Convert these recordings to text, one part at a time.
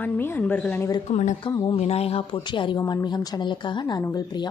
ஆன்மீக அன்பர்கள் அனைவருக்கும் வணக்கம். ஓம் விநாயகா போற்றி. அறிவோம் ஆன்மீகம் சேனலுக்காக நான் உங்கள் பிரியா.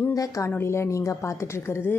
இந்த காணொளியில் நீங்கள் பார்த்துட்ருக்கிறது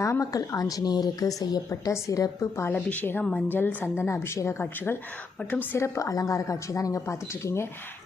நாமக்கல் ஆஞ்சநேயருக்கு செய்யப்பட்ட சிறப்பு பாலபிஷேகம் மஞ்சள் சந்தன அபிஷேக காட்சிகள் மற்றும் சிறப்பு அலங்கார காட்சி தான் நீங்கள் பார்த்துட்ருக்கீங்க.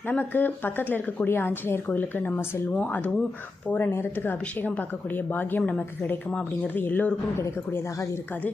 நமக்கு பக்கத்தில் இருக்கக்கூடிய ஆஞ்சநேயர் கோயிலுக்கு நம்ம செல்வோம். அதுவும் போகிற நேரத்துக்கு அபிஷேகம் பார்க்கக்கூடிய பாக்கியம் நமக்கு கிடைக்குமா அப்படிங்கிறது எல்லோருக்கும் கிடைக்கக்கூடியதாக அது இருக்காது.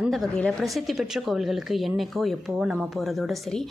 அந்த வகையில் பிரசித்தி பெற்ற கோவில்களுக்கு என்னைக்கோ எப்போவோ நம்ம போகிறதோட சரி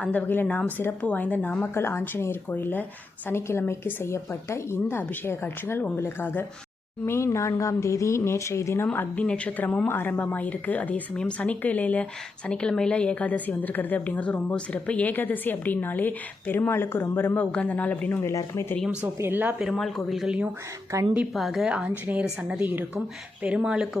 அந்த வகையில் நாம் சிறப்பு வாய்ந்த நாமக்கல் ஆஞ்சநேயர் கோயிலில் சனிக்கிழமைக்கு செய்யப்பட்ட இந்த அபிஷேக காட்சிகள் உங்களுக்கு உங்களுக்காக மே நான்காம் தேதி நேற்றைய தினம் அக்னி நட்சத்திரமும் ஆரம்பமாயிருக்கு. அதே சமயம் சனிக்கிழமையில் சனிக்கிழமையில் ஏகாதசி வந்திருக்கிறது அப்படிங்கிறது ரொம்ப சிறப்பு. ஏகாதசி அப்படின்னாலே பெருமாளுக்கு ரொம்ப ரொம்ப உகந்த நாள் அப்படின்னு உங்கள் எல்லாருக்குமே தெரியும். ஸோ எல்லா பெருமாள் கோவில்கள்லையும் கண்டிப்பாக ஆஞ்சநேயர் சன்னதி இருக்கும். பெருமாளுக்கு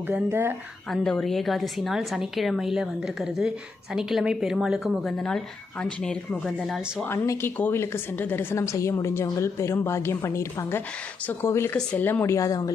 உகந்த அந்த ஒரு ஏகாதசி நாள் சனிக்கிழமையில் வந்திருக்கிறது. சனிக்கிழமை பெருமாளுக்கும் உகந்த நாள் ஆஞ்சநேயருக்கும் உகந்த நாள். ஸோ அன்னைக்கு கோவிலுக்கு சென்று தரிசனம் செய்ய முடிஞ்சவங்கள் பெரும் பாக்கியம் பண்ணியிருப்பாங்க. ஸோ கோவிலுக்கு செல்ல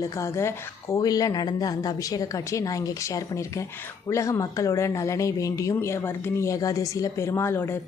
முடியாதவங்களுக்காக கோவிலில் நடந்த அந்த அபிஷேக காட்சியை நான் இங்கே ஷேர் பண்ணியிருக்கேன். உலக மக்களோட நலனை வேண்டியும் ஏ- வர்தினி ஏகாதசியில் பெருமாளோட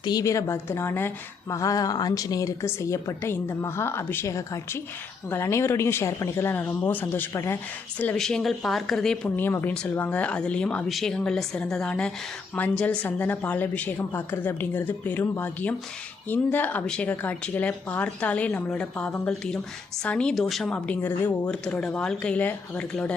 தீவிர பக்தனான மகா ஆஞ்சநேயருக்கு செய்யப்பட்ட இந்த மகா அபிஷேக காட்சி உங்கள் அனைவரோடையும் ஷேர் பண்ணிக்கலாம் நான் ரொம்பவும் சந்தோஷப்படுறேன். சில விஷயங்கள் பார்க்கறதே புண்ணியம் அப்படின்னு சொல்லுவாங்க. அதுலேயும் அபிஷேகங்களில் சிறந்ததான மஞ்சள் சந்தன பாலபிஷேகம் பார்க்குறது அப்படிங்கிறது பெரும் பாக்கியம். இந்த அபிஷேக காட்சிகளை பார்த்தாலே நம்மளோட பாவங்கள் தீரும். சனி தோஷம் அப்படிங்கிறது ஒவ்வொருத்தரோட வாழ்க்கையில் அவர்களோட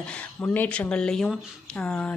முன்னேற்றங்கள்லையும்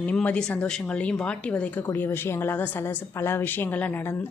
நிம்மதி சந்தோஷங்கள்லையும் வாட்டி விதைக்கக்கூடிய விஷயங்களாக சில பல விஷயங்கள்லாம் நடந்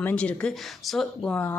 அமைஞ்சிருக்கு. ஸோ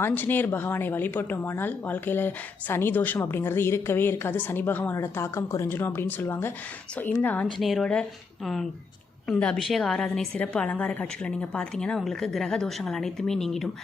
ஆஞ்சநேயர் பகவானை வழிபட்டோமானால் வாழ்க்கையில் சனி தோஷம் அப்படிங்கிறது இருக்கவே இருக்காது. சனி பகவானோட தாக்கம் குறைஞ்சிடும் அப்படின்னு சொல்லுவாங்க. ஸோ இந்த ஆஞ்சநேயரோட இந்த அபிஷேக ஆராதனை சிறப்பு அலங்கார காட்சிகளை நீங்கள் பார்த்தீங்கன்னா உங்களுக்கு கிரக தோஷங்கள் அனைத்துமே நீங்கிடும்.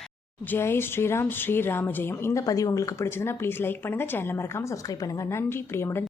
ஜெய் ஸ்ரீராம் ஸ்ரீ ராமஜெயம் இந்த பதிவு உங்களுக்கு பிடிச்சதுன்னா ப்ளீஸ் லைக் பண்ணுங்கள் சேனலை மறக்காமல் சப்ஸ்கிரைப் பண்ணுங்கள் நன்றி பிரியமுடன்.